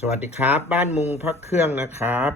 สวัสดีครับ บ้านมุงพระเครื่องนะครับ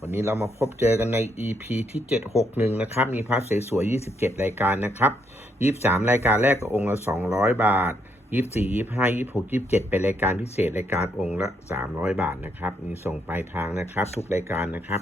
วันนี้เรามาพบเจอกันใน EP ที่ 761 นะครับ มีพระสวยๆ27 รายการนะครับ 23 รายการแรกก็องค์ละ 200 บาท 24 25 26 27 เป็นรายการพิเศษรายการองค์ละ 300 บาทนะครับ มีส่งปลายทางนะครับ ทุกรายการนะครับ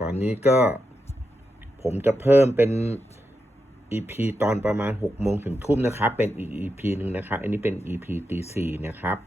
ตอนนี้ก็ผมจะเพิ่มเป็น EP ตอนประมาณ6โมงถึงทุ่มนะครับ เป็นอีก EP หนึ่งนะครับ อันนี้เป็น EP ตี4นะครับ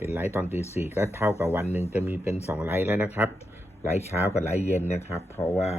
เป็นไลฟ์ตอนตีสี่ก็เท่ากับวันหนึ่งจะมีเป็นสองไลฟ์แล้วนะครับ ไลฟ์เช้ากับไลฟ์เย็นนะครับ เพราะว่า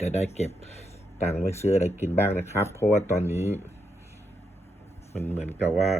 จะได้เก็บตังค์ไว้ซื้ออะไรกินบ้างนะครับ เพราะว่าตอนนี้ มันเหมือนกับว่า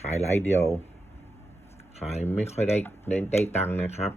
ขายไลฟ์เดียว ขายไม่ค่อยได้ได้ได้ตังค์นะครับ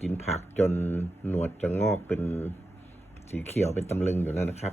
กินผักจนหนวดจะงอกเป็นสีเขียวเป็นตำลึงอยู่แล้วนะครับ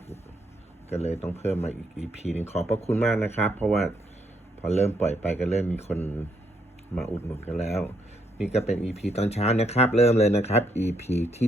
ก็เลยต้องเพิ่มมาอีก EP หนึ่งขอบพระคุณมากนะครับ เพราะว่า พอเริ่มปล่อยไปก็เริ่มมีคนมาอุดหนุนกันแล้ว นี่ก็เป็น EP ตอนเช้านะครับ เริ่มเลยนะครับ EP ที่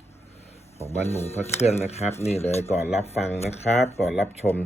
761 ของบ้านมุงพระเครื่องนะครับ นี่เลยก่อนรับฟังนะครับ ก่อนรับชม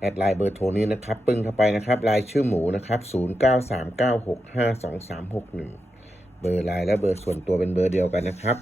แอดไลน์เบอร์โทรนี้นะครับ ปึ้งเข้าไปนะครับไลน์ชื่อหมูนะครับ 0939652361 เบอร์ไลน์และเบอร์ส่วนตัวเป็นเบอร์เดียวกันนะครับ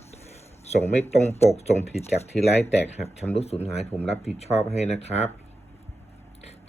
ส่งไม่ตรงปก ส่งผิดจากทีไลน์แตกหักชำรุดสูญหายผมรับผิดชอบให้นะครับ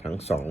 ทั้งสอง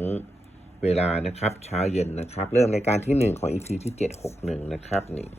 เวลานะครับ เช้าเย็นนะครับ เริ่มรายการที่หนึ่งของ EP ที่761นะครับนี่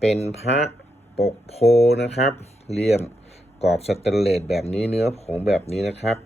เป็นพระปกโพนะครับเลี่ยมกรอบสแตนเลสแบบนี้เนื้อผงแบบนี้นะครับ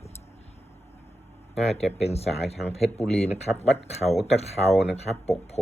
น่าจะเป็นสายทางเพชรบุรีนะครับ วัดเขาตะเขานะครับ ปกโพ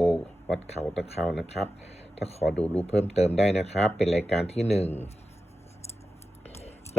วัดเขาตะเขานะครับ ถ้าขอดูรูปเพิ่มเติมได้นะครับ เป็นรายการที่หนึ่ง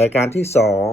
รายการที่สอง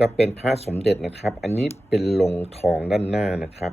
จะเป็นพระสมเด็จนะครับ อันนี้เป็นลงทองด้านหน้านะครับ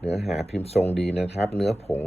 เนื้อหาพิมพ์ทรงดีนะครับ เนื้อผง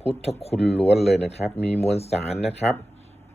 พุทธคุณล้วนเลยนะครับ มีมวลสารนะครับ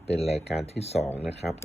เป็นรายการที่สองนะครับ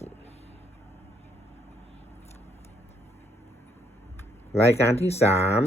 รายการที่สาม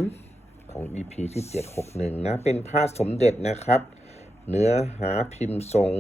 ของ EP ที่ 761 นะ เป็นพระสมเด็จนะครับ เนื้อหาพิมพ์ทรง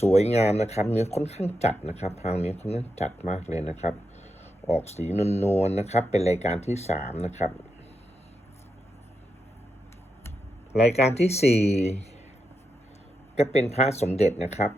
สวยงามนะครับ เนื้อค่อนข้างจัดนะครับพาวนี้ค่อนข้างจัดมากเลยนะครับ ออกสีนวลๆนะครับ เป็นรายการที่สามนะครับ รายการที่สี่ก็เป็นพระสมเด็จนะครับ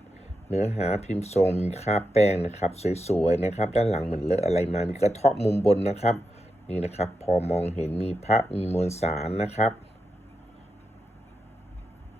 เนื้อหาพิมพ์ทรงมีคราบแป้งนะครับ สวยๆนะครับ ด้านหลังเหมือนเลอะอะไรมามีกระเทาะมุมบนนะครับ นี่นะครับ พอมองเห็นมีพระมีมวลสารนะครับ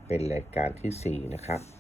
เป็นรายการที่สี่นะครับ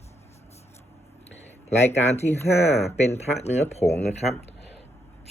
รายการที่ 5 เป็นพระเนื้อผงนะครับ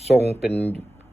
ทรงเป็น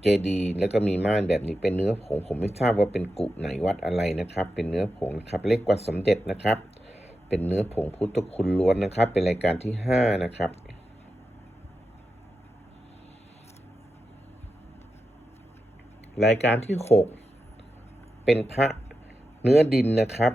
เจดีแล้วก็มีม่านแบบนี้เป็นเนื้อผงผมไม่ทราบว่าเป็นกุไหนวัดอะไรนะครับ เป็นเนื้อผงนะครับ เล็กกว่าสมเด็จนะครับ เป็นเนื้อผงพุทธคุณล้วนนะครับ เป็นรายการที่ 5 นะครับรายการที่ 6 เป็นพระเนื้อดินนะครับ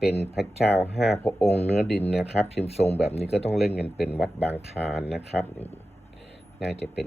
เป็นพระเจ้าห้าพระองค์เนื้อดินนะครับพิมพ์ทรงแบบนี้ก็ต้องเล่นกันเป็นวัดบางคานนะครับ น่าจะเป็น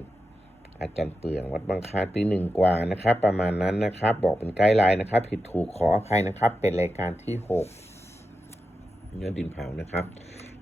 อาจารย์เปลืองวัดบางคานปีหนึ่งกว่านะครับ ประมาณนั้นนะครับ บอกเป็นไกด์ไลน์นะครับ ผิดถูกขออภัยนะครับ เป็นรายการที่หกเนื้อดินเผานะครับ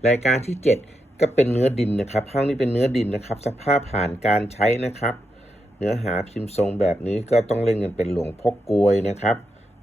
รายการที่เจ็ดก็เป็นเนื้อดินนะครับภาคนี้เป็นเนื้อดินนะครับ สภาพผ่านการใช้นะครับ เนื้อหาพิมพ์ทรงแบบนี้ก็ต้องเล่นกันเป็นหลวงพ่อกลวยนะครับ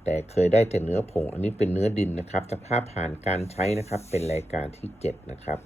แต่เคยได้แต่เนื้อผง อันนี้เป็นเนื้อดินนะครับสภาพผ่านการใช้นะครับ เป็นรายการที่ 7 นะครับ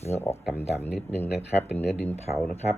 เนื้อออกดำๆนิดนึงนะครับ เป็นเนื้อดินเผานะครับ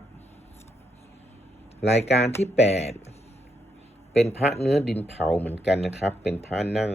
รายการที่ 8 เป็นพระเนื้อดินเผาเหมือนกันนะครับ เป็นพระนั่ง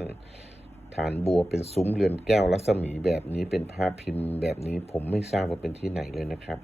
ฐานบัวเป็นซุ้มเรือนแก้วรัศมีแบบนี้เป็นพระพิมพ์แบบนี้ผมไม่ทราบว่าเป็นที่ไหนเลยนะครับ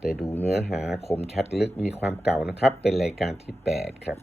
แต่ดูเนื้อหาคมชัดลึกมีความเก่านะครับ เป็นรายการที่ 8 ครับ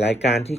รายการที่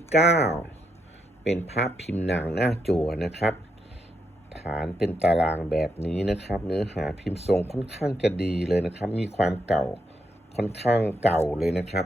9 เป็นพระพิมพ์นางหน้าจั่วนะครับ ฐานเป็นตารางแบบนี้นะครับ เนื้อหาพิมพ์ทรงค่อนข้างจะดีเลยนะครับ มีความเก่าค่อนข้างเก่าเลยนะครับ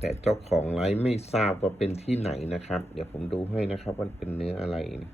แต่เจ้าของไลฟ์ไม่ทราบว่าเป็นที่ไหนนะครับ เดี๋ยวผมดูให้นะครับว่าเป็นเนื้ออะไรนะ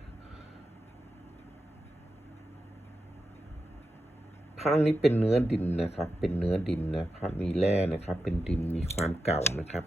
ข้างนี้เป็นเนื้อดินนะครับ เป็นเนื้อดินนะครับมีแร่นะครับ เป็นดินมีความเก่านะครับ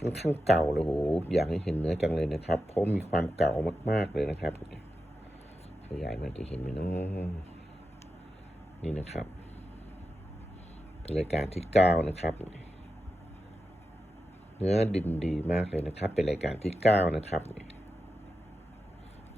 ค่อนข้างเก่าเลยโหอยากให้เห็นเนื้อจังเลยนะครับ เพราะมีความเก่ามาก ๆเลยนะครับขยายมาจะเห็นไหมเนาะนี่นะครับรายการที่เก้านะครับ เนื้อดินดีมากเลยนะครับ เป็นรายการที่เก้านะครับ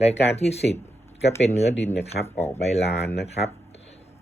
รายการที่สิบก็เป็นเนื้อดินนะครับ ออกใบลานนะครับ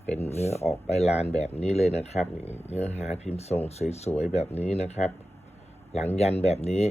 เป็นเนื้อออกใบลานแบบนี้เลยนะครับ เนื้อหาพิมพ์ทรงสวยๆแบบนี้นะครับ หลังยันแบบนี้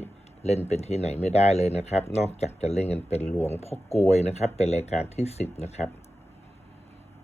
เล่นเป็นที่ไหนไม่ได้เลยนะครับ นอกจากจะเล่นกันเป็นหลวงพ่อกลวยนะครับ เป็นรายการที่สิบนะครับ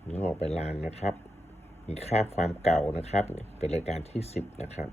เนื้ออกใบลานนะครับ มีค่าความเก่านะครับ เป็นรายการที่สิบนะครับ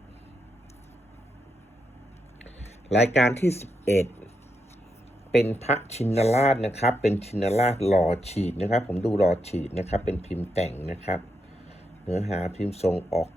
รายการที่สิบเอ็ดเป็นพระชินราชนะครับ เป็นชินราชหล่อฉีดนะครับ ผมดูหล่อฉีดนะครับ เป็นพิมพ์แต่งนะครับ เนื้อหาพิมพ์ทรงออก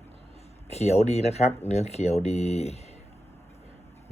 เขียวดีนะครับ เนื้อเขียวดี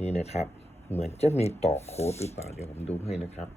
นี่นะครับ เหมือนจะมีต่อโค้ดหรือเปล่าเดี๋ยวผมดูให้นะครับ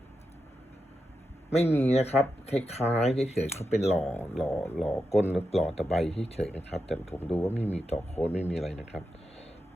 ไม่มีนะครับ คล้ายๆเฉยๆเขาเป็นหล่อหล่อหล่อก้นหล่อตะไบเฉยๆนะครับ แต่ผมดูว่าไม่มีต่อโค้ดไม่มีอะไรนะครับ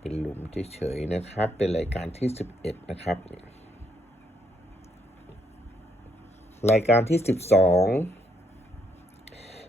เป็นหลุมเฉยๆนะครับ เป็นรายการที่สิบเอ็ดนะครับ รายการที่สิบสอง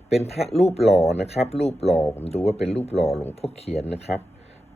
เป็นพระรูปหล่อนะครับ รูปหล่อผมดูว่าเป็นรูปหล่อหลวงพ่อเขียนนะครับ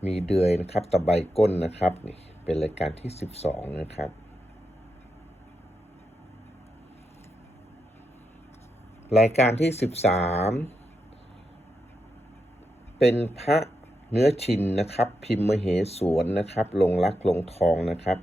มีเดือยนะครับตะไบก้นนะครับนี่เป็นรายการที่สิบสองนะครับ รายการที่สิบสามเป็นพระเนื้อชินนะครับ พิมพ์มเหสวนนะครับ ลงรักลงทองนะครับ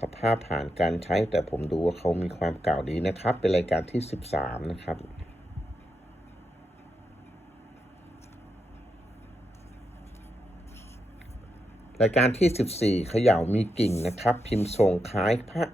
สภาพผ่านการใช้แต่ผมดูว่าเขามีความเก่าดีนะครับ เป็นรายการที่สิบสามนะครับ รายการที่ 14 เขย่ามีกิ่งนะครับ พิมพ์ทรงคล้ายพระ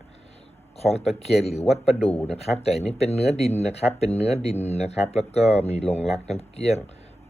ของตะเคียนหรือวัดประดูนะครับ แต่นี้เป็นเนื้อดินนะครับ เป็นเนื้อดินนะครับ แล้วก็มีลงรักน้ำเกี้ยง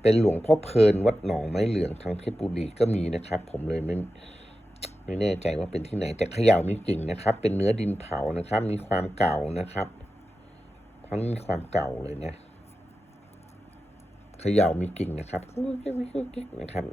เป็นหลวงพ่อเพลินวัดหนองไม้เหลืองทางเพชรบุรีก็มีนะครับ ผมเลยไม่ไม่แน่ใจว่าเป็นที่ไหน แต่เขย่ามีกิ่งนะครับ เป็นเนื้อดินเผานะครับ มีความเก่านะครับทั้งมีความเก่าเลยนะเขย่ามีกิ่งนะครับนะครับ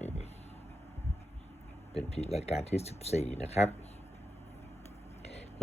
เป็นพิรายการที่ 14 นะครับ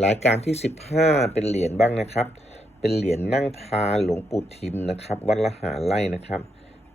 รายการที่ 15 เป็นเหรียญบ้างนะครับ เป็นเหรียญนั่งพาหลวงปู่ทิมนะครับ วัดละหาไล่นะครับ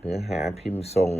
เนื้อหาพิมพ์ทรง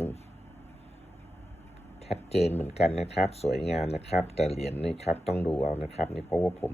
ชัดเจนเหมือนกันนะครับ สวยงามนะครับ แต่เหรียญนี่ครับต้องดูเอานะครับนี่เพราะว่าผม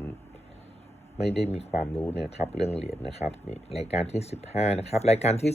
ไม่ได้มีความรู้นี่ยครับ เรื่องเหรียญนะครับนี่รายการที่ 15 นะครับ รายการที่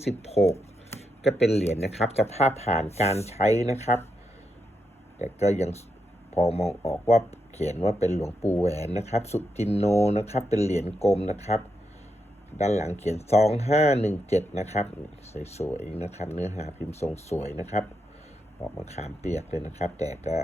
16 ก็เป็นเหรียญนะครับ สภาพผ่านการใช้นะครับ แต่ก็ยังพอมองออกว่าเขียนว่าเป็นหลวงปู่แหวนนะครับ สุจินโนนะครับ เป็นเหรียญกลมนะครับ ด้านหลังเขียนซองห้าหนึ่งเจ็ดนะครับ สวยๆนะครับ เนื้อหาพิมพ์ทรงสวยนะครับ ออกมาขามเปียกเลยนะครับ แต่ก็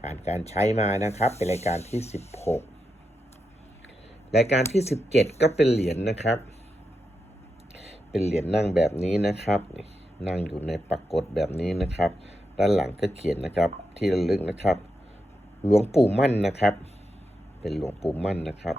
ผ่านการใช้มานะครับ เป็นรายการที่สิบหกรายการที่สิบเจ็ดก็เป็นเหรียญนะครับ เป็นเหรียญนั่งแบบนี้นะครับ นั่งอยู่ในปรากฏแบบนี้นะครับ ด้านหลังก็เขียนนะครับ ที่ระลึกนะครับ หลวงปู่มั่นนะครับ เป็นหลวงปู่มั่นนะครับ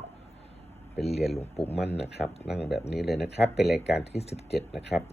เป็นเหรียญหลวงปู่มั่นนะครับ นั่งแบบนี้เลยนะครับ เป็นรายการที่สิบเจ็ดนะครับ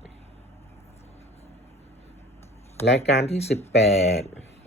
รายการที่สิบแปด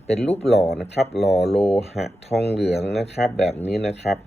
เป็นรูปหล่อนะครับหล่อโลหะทองเหลืองนะครับ แบบนี้นะครับ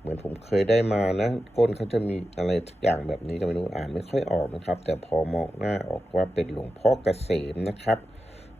เหมือนผมเคยได้มานะ ก้นเขาจะมีอะไรทุกอย่างแบบนี้ก็ไม่รู้อ่านไม่ค่อยออกนะครับ แต่พอมองหน้าออกว่าเป็นหลวงพ่อเกษมนะครับ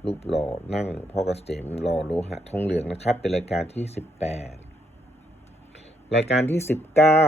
รูปหล่อนั่งพ่อเกษมหล่อโลหะทองเหลืองนะครับ เป็นรายการที่สิบแปดรายการที่สิบเก้า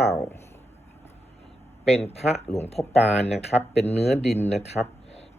เป็นพระหลวงพ่อปานนะครับ เป็นเนื้อดินนะครับ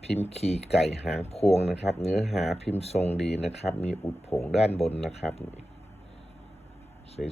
พิมพ์ขี่ไก่หางพวงนะครับ เนื้อหาพิมพ์ทรงดีนะครับ มีอุดผงด้านบนนะครับ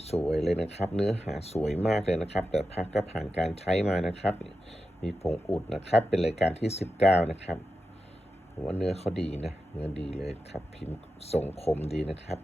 สวยๆเลยนะครับ เนื้อหาสวยมากเลยนะครับ แต่พักก็ผ่านการใช้มานะครับ มีผงอุดนะครับ เป็นรายการที่ 19 นะครับ ผมว่าเนื้อเขาดีนะ เนื้อดีเลยครับ พิมพ์ทรงคมดีนะครับ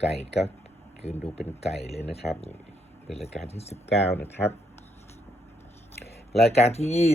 ไก่ก็คืนดูเป็นไก่เลยนะครับ เป็นรายการที่ 19 นะครับ รายการที่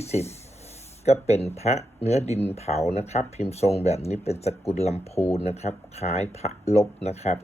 20 ก็เป็นพระเนื้อดินเผานะครับ พิมพ์ทรงแบบนี้เป็นสกุลลำพูนนะครับ คล้ายพระลบนะครับ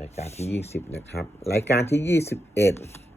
รายการที่ 20 นะครับ รายการที่ 21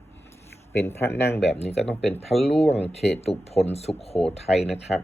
เป็นพระนั่งแบบนี้ก็ต้องเป็นพระล่วงเชตุพลสุขโขทัยนะครับ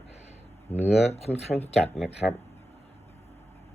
เนื้อค่อนข้างจัดนะครับ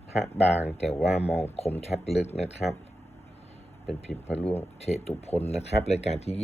พระบางแต่ว่ามองคมชัดลึกนะครับ เป็นพิมพ์พระล่วงเชตุพลนะครับ รายการที่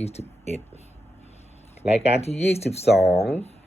21 รายการที่ 22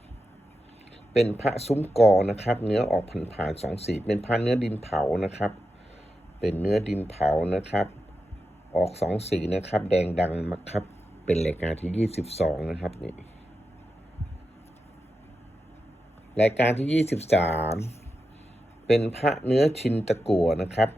เป็นพระซุ้มกอนะครับ เนื้อออกผ่านผ่านๆสองสีเป็นพระเนื้อดินเผานะครับ เป็นเนื้อดินเผานะครับ ออกสองสีนะครับ แดงดังมากครับ เป็นรายการที่ยี่สิบสองนะครับนี่รายการที่ยี่สิบสามเป็นพระเนื้อชินตะกัวนะครับ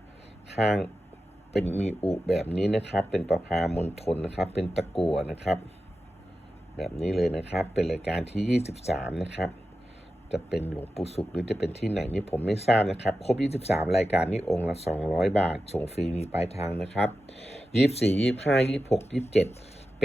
ข้างเป็นมีอุแบบนี้นะครับ เป็นประพามณฑลนะครับ เป็นตะกัวนะครับ แบบนี้เลยนะครับ เป็นรายการที่23นะครับ จะเป็นหลวงปู่สุขหรือจะเป็นที่ไหนนี่ผมไม่ทราบนะครับ ครบ23รายการนี้องค์ละ200บาท ส่งฟรีมีปลายทางนะครับ24 25 26 27เ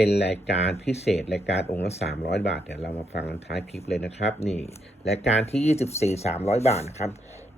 ป็นรายการพิเศษรายการองค์ละ 300 บาท เดี๋ยวเรามาฟังกันท้ายคลิปเลยนะครับนี่รายการที่ 24 300 บาทนะครับ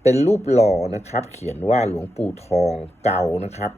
เป็นรูปหล่อนะครับ เขียนว่าหลวงปู่ทองเก่านะครับ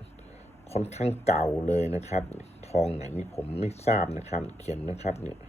ค่อนข้างเก่าเลยนะครับ ทองไหนนี่ผมไม่ทราบนะครับ เขียนนะครับเนี่ย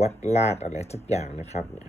วัดลาดอะไรสักอย่างนะครับเนี่ย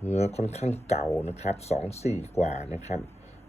เนื้อค่อนข้างเก่านะครับสองสี่กว่านะครับ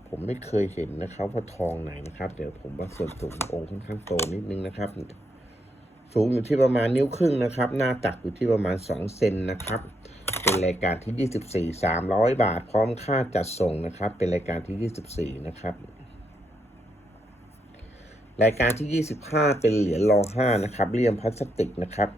ผมไม่เคยเห็นนะครับ ว่าทองไหนนะครับ เดี๋ยวผมว่าส่วนสูงองค์ค่อนข้างโตนิดนึงนะครับ สูงอยู่ที่ประมาณนิ้วครึ่งนะครับ หน้าตักอยู่ที่ประมาณสองเซนนะครับ เป็นรายการที่ 24 300 บาท พร้อมค่าจัดส่งนะครับ เป็นรายการที่ 24 นะครับรายการที่ 25 เป็นเหรียญรอ5นะครับเลี่ยมพลาสติกนะครับ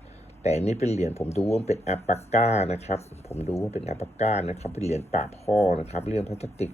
แต่อันนี้เป็นเหรียญผมดูว่าเป็นแอปปาก้านะครับ ผมดูว่าเป็นแอปปาก้านะครับ เป็นเหรียญปากพ่อนะครับเลี่ยมพลาสติก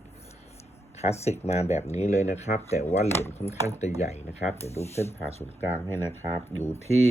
คลาสสิกมาแบบนี้เลยนะครับ แต่ว่าเหรียญค่อนข้างจะใหญ่นะครับ เดี๋ยวดูเส้นผ่าศูนย์กลางให้นะครับ อยู่ที่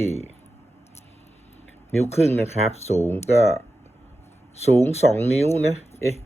นิ้วครึ่งนะครับ สูงก็สูงสองนิ้วนะ เอ๊ะ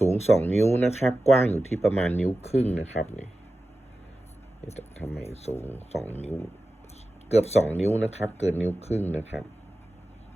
สูงสองนิ้วนะครับ กว้างอยู่ที่ประมาณนิ้วครึ่งนะครับนี่ทำไมสูงสองนิ้ว เกือบสองนิ้วนะครับ เกินนิ้วครึ่งนะครับ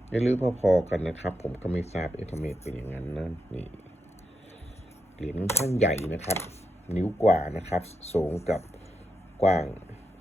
ไม่รู้พอๆกันนะครับ ผมก็ไม่ทราบเอ๊ะทำไมเป็นอย่างนั้นนะนี่ เหรียญค่อนข้างใหญ่นะครับ นิ้วกว่านะครับ สูงกับกว้าง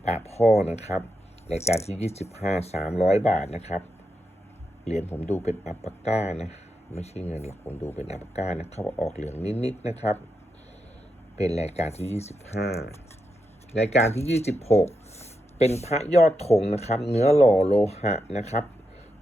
ปากพ่อนะครับ รายการที่ยี่สิบห้าสามร้อยบาทนะครับ เหรียญผมดูเป็นอัปปาก้านะ ไม่ใช่เงินหรอกผมดูเป็นอัปปาก้านะเขาออกเหลืองนิดๆนะครับ เป็นรายการที่ 25 รายการที่ 26 เป็นพระยอดธงนะครับ เนื้อหล่อโลหะนะครับ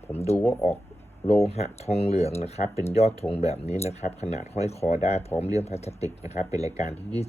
ผมดูว่าออก โลหะทองเหลืองนะครับ เป็นยอดธงแบบนี้นะครับ ขนาดห้อยคอได้พร้อมเลี่ยมพลาสติกนะครับ เป็นรายการที่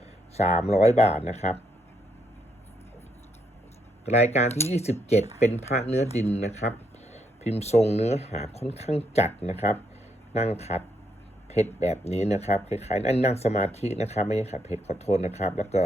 26 300 บาทนะครับ รายการที่ 27 เป็นพระเนื้อดินนะครับ พิมพ์ทรงเนื้อหาค่อนข้างจัดนะครับ นั่งขัดเพชรแบบนี้นะครับคล้ายๆอันนั่งสมาธินะครับ ไม่ใช่ขัดเพชรขอโทษนะครับ แล้วก็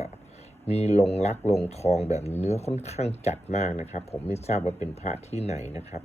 มีลงรักลงทองแบบเนื้อค่อนข้างจัดมากนะครับ ผมไม่ทราบว่าเป็นพระที่ไหนนะครับ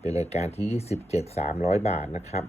เป็นรายการที่ 27 300 บาทนะครับ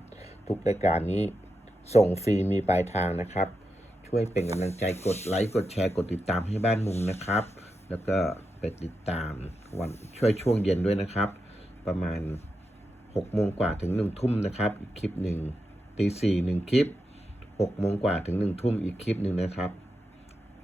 ทุกรายการนี้ส่งฟรีมีปลายทางนะครับ ช่วยเป็นกำลังใจกดไลค์กดแชร์กดติดตามให้บ้านมุงนะครับ แล้วก็ไปติดตามวันช่วยช่วงเย็นด้วยนะครับ ประมาณ6โมงกว่าถึง1ทุ่มนะครับ อีกคลิปหนึ่งตีสี่หนึ่งคลิป6โมงกว่าถึง1ทุ่มอีกคลิปหนึ่งนะครับ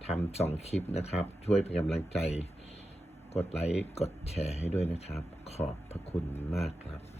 ทำสองคลิปนะครับ ช่วยเป็นกำลังใจ กดไลค์ กดแชร์ให้ด้วยนะครับ ขอบพระคุณมากครับ